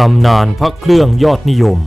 ตำนานพระเครื่องยอดนิยม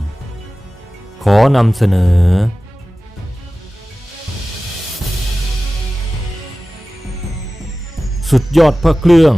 ขอนำเสนอ สุดยอดพระเครื่อง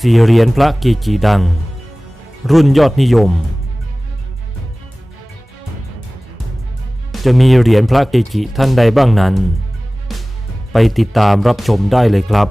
สี่เหรียญพระเกจิดัง รุ่นยอดนิยม จะมีเหรียญพระเกจิท่านใดบ้างนั้น ไปติดตามรับชมได้เลยครับ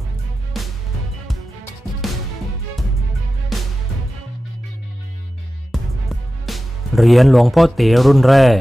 เหรียญหลวงพ่อเต๋รุ่นแรก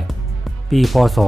ปีพศ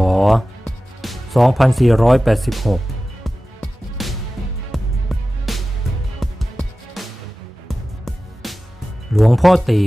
2486หลวงพ่อเต๋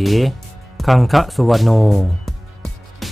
คังคะสุวรรณโน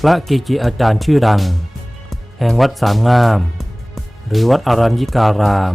พระเกจิอาจารย์ชื่อดัง แห่งวัดสามงาม หรือวัดอรัญญิการาม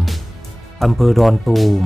อำเภอดอนตูม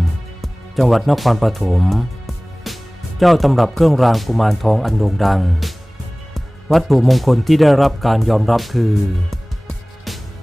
จังหวัดนครปฐม เจ้าตำรับเครื่องรางกุมารทองอันโด่งดัง วัตถุมงคลที่ได้รับการยอมรับคือ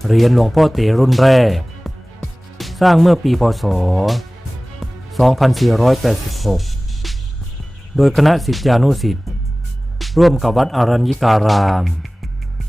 เหรียญหลวงพ่อเต๋รุ่นแรก สร้างเมื่อปีพศ 2486 โดยคณะศิษยานุศิษย์ร่วมกับวัดอรัญญิการาม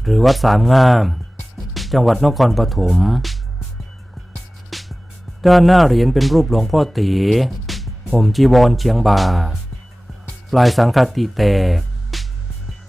หรือวัดสามงาม จังหวัดนครปฐม ด้านหน้าเหรียญเป็นรูปหลวงพ่อเต๋ห่มจีวรเชียงบ่า ปลายสังคติแตก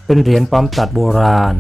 เป็นเหรียญปั๊มตัดโบราณ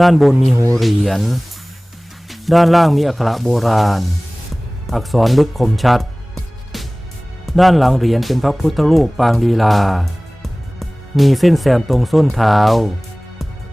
ด้านบนมีหูเหรียญ ด้านล่างมีอักขระโบราณ อักษรลึกคมชัด ด้านหลังเหรียญเป็นพระพุทธรูปปางลีลา มีเส้นแซมตรงส้นเท้า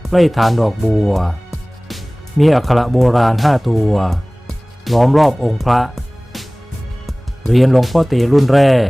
ใกล้ฐานดอกบัว มีอักขระโบราณห้าตัว ล้อมรอบองค์พระ เหรียญหลวงพ่อเตรุ่นแรก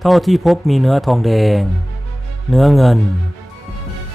เท่าที่พบมีเนื้อทองแดงเนื้อเงิน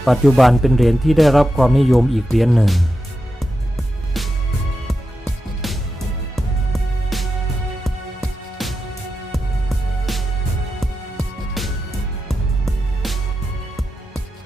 ปัจจุบันเป็นเหรียญที่ได้รับความนิยมอีกเหรียญหนึ่ง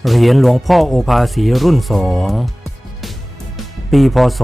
เหรียญหลวงพ่อโอภาสีรุ่นสองปีพศ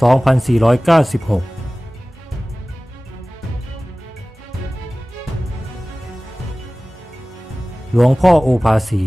2496หลวงพ่อโอภาสี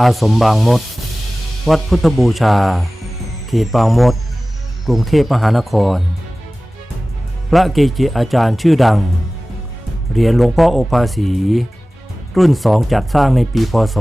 อาสมบางมด วัดพุทธบูชา เขตบางมด กรุงเทพมหานคร พระเกจิอาจารย์ชื่อดัง เหรียญหลวงพ่อโอภาสี รุ่นสองจัดสร้างในปีพศ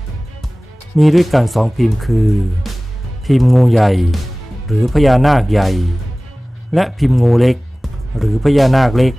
2496 มีด้วยกันสองพิมพ์คือ พิมพ์งูใหญ่ หรือพญานาคใหญ่ และพิมพ์งูเล็ก หรือพญานาคเล็ก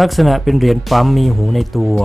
ลักษณะเป็นเหรียญปั๊มมีหูในตัว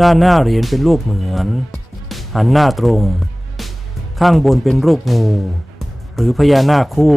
ด้านหน้าเหรียญเป็นรูปเหมือน หันหน้าตรง ข้างบนเป็นรูปงู หรือพญานาคคู่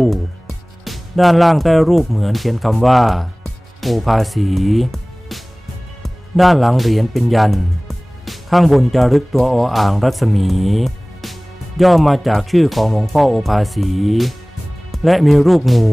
ด้านล่างใต้รูปเหมือนเขียนคำว่า โอภาสี ด้านหลังเหรียญเป็นยัน ข้างบนจะรึกตัวออ่างรัศมี ย่อมาจากชื่อของหลวงพ่อโอภาสี และมีรูปงู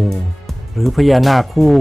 หรือพญานาคคู่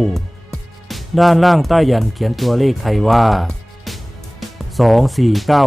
ด้านล่างใต้ยันเขียนตัวเลขไทยว่า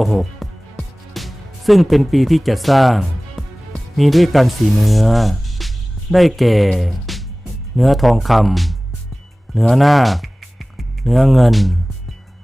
2496 ซึ่งเป็นปีที่จะสร้าง มีด้วยกันสีเนื้อ ได้แก่ เนื้อทองคำเนื้อนาคเนื้อเงิน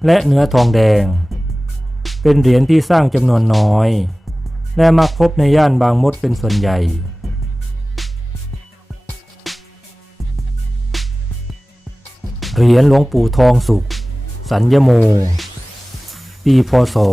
และเนื้อทองแดง เป็นเหรียญที่สร้างจำนวนน้อย และมักพบในย่านบางมดเป็นส่วนใหญ่ เหรียญหลวงปู่ทองสุข สัญญโม ปีพศ 2541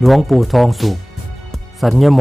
หลวงปู่ทองสุข สัญญโม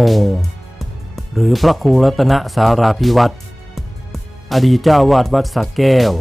หรือพระครูรัตนสาราพิวัตรอดีตเจ้าวาดวัดสักแก้ว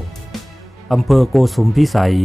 อำเภอโกสุมพิสัย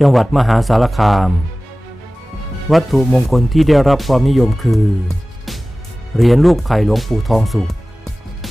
จังหวัดมหาสารคาม วัตถุมงคลที่ได้รับความนิยมคือ เหรียญรูปไข่หลวงปู่ทองสุข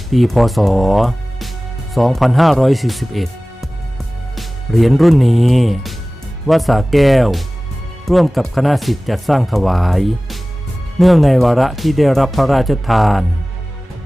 ปีพศ 2541 เหรียญรุ่นนี้วัดสาแก้ว ร่วมกับคณะสิทธิ์จัดสร้างถวาย เนื่องในวาระที่ได้รับพระราชทาน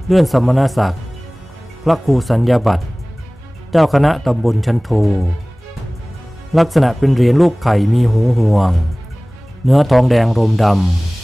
เลื่อนสมณศักดิ์ พระครูสัญญาบัตร เจ้าคณะตำบลชันโท ลักษณะเป็นเหรียญรูปไข่มีหูห่วง เนื้อทองแดงรมด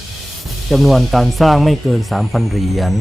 ำจำนวนการสร้างไม่เกิน 3,000 เหรียญ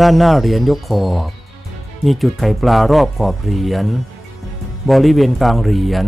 ด้านหน้าเหรียญยกขอบ มีจุดไข่ปลารอบขอบเหรียญ บริเวณกลางเหรียญ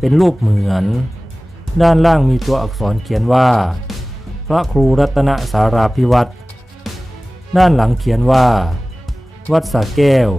เป็นรูปเหมือน ด้านล่างมีตัวอักษรเขียนว่า พระครูรัตนสาราพิวัตรด้านหลังเขียนว่า วัดสระแก้ว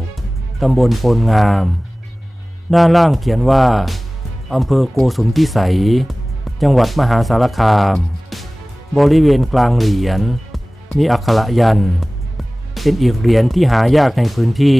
ตำบลโพลงาม ด้านล่างเขียนว่าอำเภอโกสุมพิสัย จังหวัดมหาสารคาม บริเวณกลางเหรียญมีอักขระยัน เป็นอีกเหรียญที่หายากในพื้นที่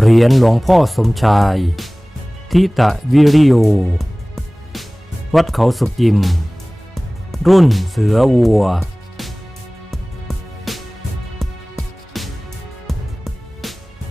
เหรียญหลวงพ่อสมชาย ทิตะวิริโย วัดเขาสุกิม รุ่นเสือวัว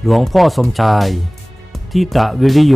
หลวงพ่อสมชาย ทิตะวิริโย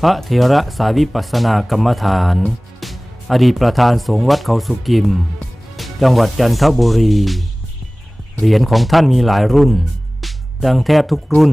พระเถระสาวิปัสสนากรรมฐาน อดีตประธานสงฆ์วัดเขาสุกิม จังหวัดจันทบุรี เหรียญของท่านมีหลายรุ่น ดังแทบทุกรุ่น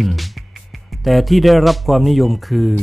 แต่ที่ได้รับความนิยมคือ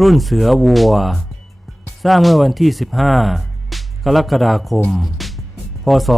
รุ่นเสือวัว สร้างเมื่อวันที่ 15 กรกฎาคม พศ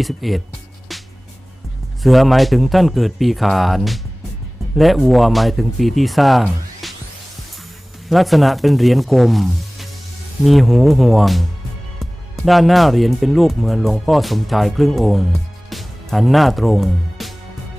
2521 เสือหมายถึงท่านเกิดปีขาน และวัวหมายถึงปีที่สร้าง ลักษณะเป็นเหรียญกลม มีหูห่วง ด้านหน้าเหรียญเป็นรูปเหมือนหลวงพ่อสมชายครึ่งองค์ หันหน้าตรง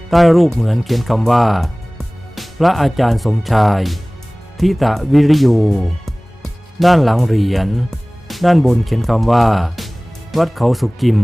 ใต้รูปเหมือนเขียนคำว่า พระอาจารย์สมชายทิตะวิริโยด้านหลังเหรียญ ด้านบนเขียนคำว่า วัดเขาสุกิม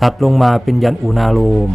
ถัดลงมาเป็นยันอุณาโลม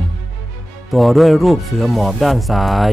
ต่อด้วยรูปเสือหมอบด้านซ้าย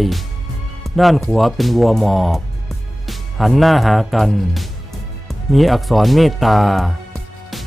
ด้านขวาเป็นวัวหมอบ หันหน้าหากัน มีอักษรเมตตา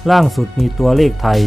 ล่างสุดมีตัวเลขไทย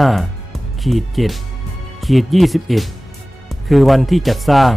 15 ขีด 7 ขีด 21 คือวันที่จัดสร้าง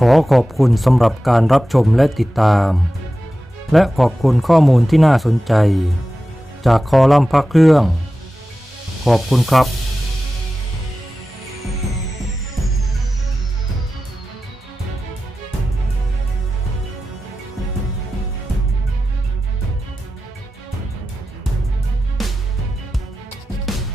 ขอขอบคุณสำหรับการรับชมและติดตาม และขอบคุณข้อมูลที่น่าสนใจ จากคอลัมน์พักเครื่อง ขอบคุณครับ